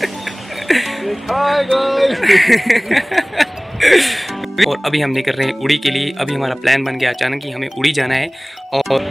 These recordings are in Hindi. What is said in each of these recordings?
और अभी हम निकल रहे हैं उड़ी के लिए। अभी हमारा प्लान बन गया अचानक ही हमें उड़ी जाना है। और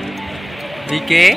वीके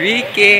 वीके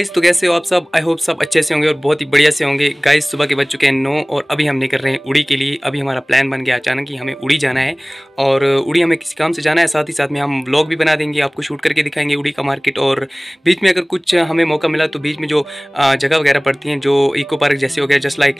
गाइस तो कैसे हो आप सब? आई होप सब अच्छे से होंगे और बहुत ही बढ़िया से होंगे। गाइस सुबह के बज चुके हैं नौ और अभी हम निकल रहे हैं उड़ी के लिए। अभी हमारा प्लान बन गया अचानक ही हमें उड़ी जाना है और उड़ी हमें किसी काम से जाना है, साथ ही साथ में हम ब्लॉग भी बना देंगे, आपको शूट करके दिखाएँगे उड़ी का मार्केट और बीच में अगर कुछ हमें मौका मिला तो बीच में जो जगह वगैरह पड़ती हैं, जो इको पार्क जैसे हो गया जस्ट लाइक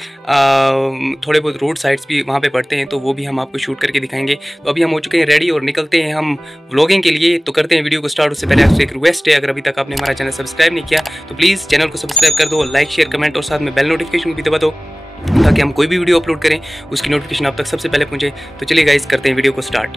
थोड़े बहुत रोड साइड्स भी वहाँ पर पड़ते हैं तो वो भी हम आपको शूट करके दिखाएँगे। तो अभी हम हो चुके हैं रेडी और निकलते हैं हम ब्लॉगिंग के लिए। तो करते हैं वीडियो को स्टार्ट उससे पहले आपसे एक रिक्वेस्ट है, अगर अभी तक आपने हमारा चैनल सब्सक्राइब नहीं किया तो प्लीज़ चैनल को सब्सक्राइब कर दो लाइक शेयर कमेंट और साथ में बेल नोटिफिकेशन भी दबा दो, ताकि हम कोई भी वीडियो अपलोड करें, उसकी नोटिफिकेशन आप तक सबसे पहले पहुँचे। तो चलिए गाइस करते हैं वीडियो को स्टार्ट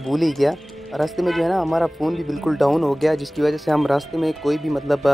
भूल ही गया। रास्ते में जो है ना, हमारा फ़ोन भी बिल्कुल डाउन हो गया, जिसकी वजह से हम रास्ते में कोई भी मतलब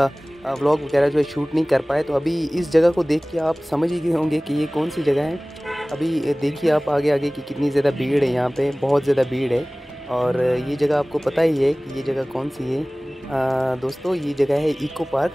व्लॉग वगैरह जो है शूट नहीं कर पाए। तो अभी इस जगह को देख के आप समझ ही गए होंगे कि ये कौन सी जगह है। अभी देखिए आप आगे आगे कि कितनी ज़्यादा भीड़ है यहाँ पे, बहुत ज़्यादा भीड़ है। और ये जगह आपको पता ही है कि ये जगह कौन सी है। आ, दोस्तों ये जगह है इको पार्क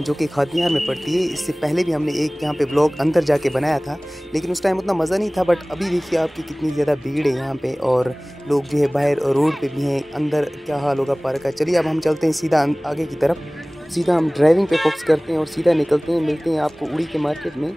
जो कि खातियार में पड़ती है। इससे पहले भी हमने एक यहाँ पे ब्लॉग अंदर जाके बनाया था लेकिन उस टाइम उतना मज़ा नहीं था बट अभी देखिए आपकी कितनी ज़्यादा भीड़ है यहाँ पे और लोग जो है बाहर रोड पे भी हैं। अंदर क्या हाल होगा पार्क का? चलिए अब हम चलते हैं सीधा आगे की तरफ़। सीधा हम ड्राइविंग पे फोकस करते हैं और सीधा निकलते हैं मिलते हैं आपको उड़ी के मार्केट में।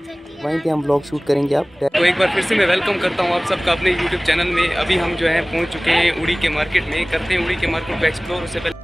वहीं पे हम ब्लॉग शूट करेंगे आप। तो एक बार फिर से मैं वेलकम करता हूँ आप सबका अपने यूट्यूब चैनल में। अभी हम जो है पहुँच चुके हैं उड़ी के मार्केट में। करते हैं उड़ी के मार्केट को एक्सप्लोर उससे पहले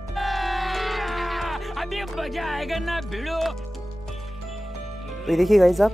तो देखिए गाइज़ आप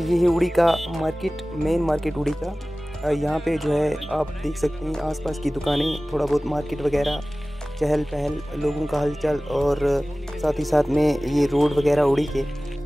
ये है उड़ी का मार्केट मेन मार्केट उड़ी का। यहाँ पे जो है आप देख सकते हैं आसपास की दुकानें थोड़ा बहुत मार्केट वगैरह। चहल पहल लोगों का हलचल और साथ ही साथ में ये रोड वगैरह उड़ी के।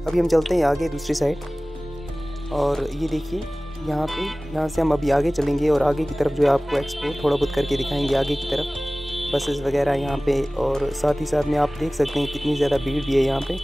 अभी हम चलते हैं आगे दूसरी साइड। और ये देखिए, यहाँ पे, यहाँ से हम अभी आगे चलेंगे और आगे की तरफ़ जो है आपको एक्सप्लोर थोड़ा बहुत करके दिखाएँगे आगे की तरफ़। बसेस वगैरह यहाँ पे और साथ ही साथ में आप देख सकते हैं कितनी ज़्यादा भीड़ भी है यहाँ पे।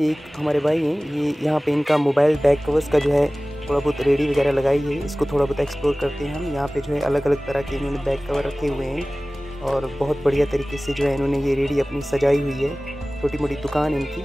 ये एक हमारे भाई हैं, ये यहाँ पे इनका मोबाइल बैक कवर्स का जो है थोड़ा बहुत रेडी वगैरह लगाई है। इसको थोड़ा बहुत एक्सप्लोर करते हैं हम। यहाँ पे जो है अलग अलग तरह के इन्होंने बैक कवर रखे हुए हैं और बहुत बढ़िया तरीके से जो है इन्होंने ये रेडी अपनी सजाई हुई है। छोटी मोटी दुकान इनकी।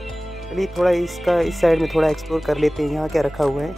चलिए थोड़ा इसका, इस साइड में थोड़ा एक्सप्लोर कर लेते हैं। यहाँ क्या रखा हुआ है?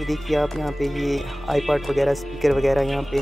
ये देखिए आप यहाँ पे ये आईपॉड वगैरह स्पीकर वगैरह यहाँ पे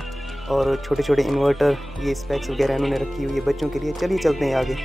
और छोटे छोटे इन्वर्टर ये स्पैक्स वगैरह इन्होंने रखी हुई है बच्चों के लिए। चलिए चलते हैं आगे।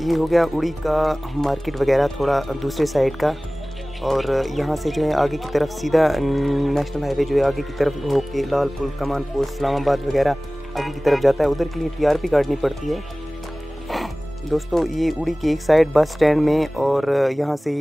ये हो गया उड़ी का मार्केट वगैरह थोड़ा दूसरे साइड का। और यहाँ से जो है आगे की तरफ़ सीधा नेशनल हाईवे जो है आगे की तरफ़ होके लाल लालपुर, कमानपुर, इस्लामाबाद वगैरह आगे की तरफ़ जाता है। उधर के लिए टीआरपी काटनी पड़ती है। दोस्तों, ये उड़ी की एक साइड बस स्टैंड में और यहाँ से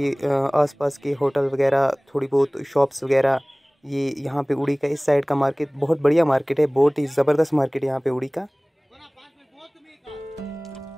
आसपास के होटल वगैरह, थोड़ी बहुत शॉप्स वगैरह, ये यहाँ पे उड़ी का इस साइड का मार्केट बहुत बढ़िया मार्केट है। बहुत ही ज़बरदस्त मार्केट है यहाँ पे उड़ी का।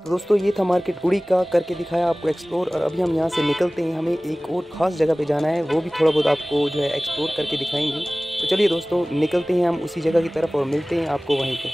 तो दोस्तों, ये था मार्केट उड़ी का करके दिखाया आपको एक्सप्लोर और अभी हम यहाँ से निकलते हैं। हमें एक और ख़ास जगह पे जाना है, वो भी थोड़ा बहुत आपको जो है एक्सप्लोर करके दिखाएँगे। तो चलिए दोस्तों, निकलते हैं हम उसी जगह की तरफ़ और मिलते हैं आपको वहीं पर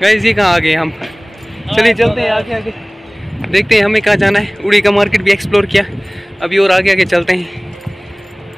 गाइस ये कहाँ आ गए हम? चलिए चलते हैं आगे आगे। देखते हैं हमें कहाँ जाना है। उड़ी का मार्केट भी एक्सप्लोर किया। अभी और आगे आगे चलते हैं।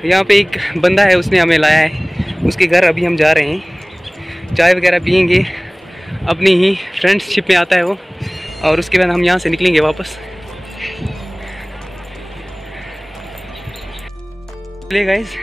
यहाँ पे एक बंदा है, उसने हमें लाया है। उसके घर अभी हम जा रहे हैं। चाय वगैरह पियेंगे। अपनी ही फ्रेंडशिप में आता है वो। और उसके बाद हम यहाँ से निकलेंगे वापस। चलिए गाइस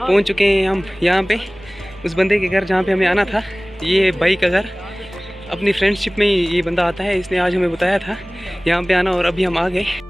पहुँच चुके हैं हम यहाँ पे। उस बंदे के घर जहाँ पे हमें आना था, ये भाई का घर। अपनी फ्रेंडशिप में ये बंदा आता है, इसने आज हमें बताया था। यहाँ पे आना और अभी हम आ गए।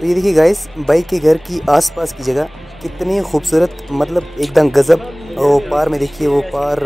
तो ये देखिए गाइस बाइक के घर की आसपास की जगह कितनी खूबसूरत मतलब एकदम गज़ब। वो पार में देखिए वो पार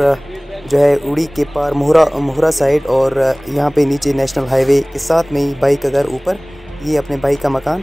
जो है उड़ी के पार, मोहरा मोहरा साइड और यहाँ पे नीचे नेशनल हाईवे के साथ में ही बाइक का घर ऊपर, ये अपने बाइक का मकान,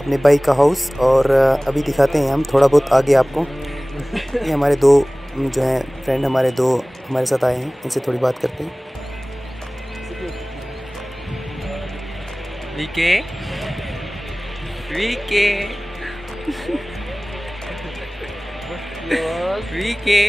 अपने बाइक का हाउस और अभी दिखाते हैं हम थोड़ा बहुत आगे आपको। ये हमारे दो जो हैं फ्रेंड हमारे दो हमारे साथ आए हैं, इनसे थोड़ी बात करते हैं। वीके वीके वीके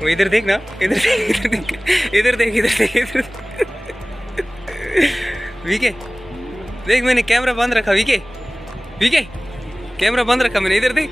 वो इधर देख ना, इधर देख इधर देख इधर देख इधर देख, इधर वीके देख मैंने कैमरा बंद रखा वीके वीके कैमरा बंद रखा मैंने, इधर देख।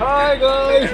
हाय गाइस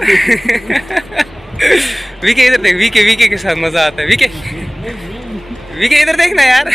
वीके इधर देख वीके वीके के साथ मज़ा आता है वीके वीके इधर देखना यार।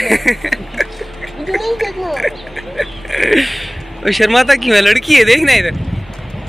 वो शर्माता क्यों है? लड़की है देखना इधर।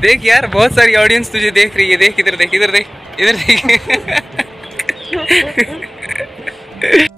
देख यार, बहुत सारी ऑडियंस तुझे देख रही है। देख, इधर देख इधर देख इधर देख।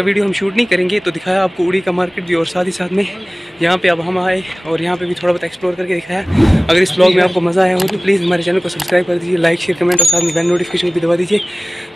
वीडियो हम शूट नहीं करेंगे तो दिखाया आपको उड़ी का मार्केट भी और साथ ही साथ में। यहाँ पे अब हम आए और यहाँ पे भी थोड़ा बहुत एक्सप्लोर करके दिखाया अगर इस ब्लॉग में आपको मज़ा आया हो तो प्लीज़ हमारे चैनल को सब्सक्राइब कर दीजिए लाइक शेयर कमेंट और साथ में बेल नोटिफिकेशन भी दबा दीजिए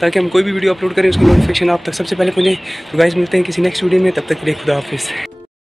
ताकि हम कोई भी वीडियो अपलोड करें, उसकी नोटिफिकेशन आप तक सबसे पहले पहुँचे। तो गाइज़ मिलते हैं किसी नेक्स्ट वीडियो में, तब तक के लिए खुदा हाफिज़।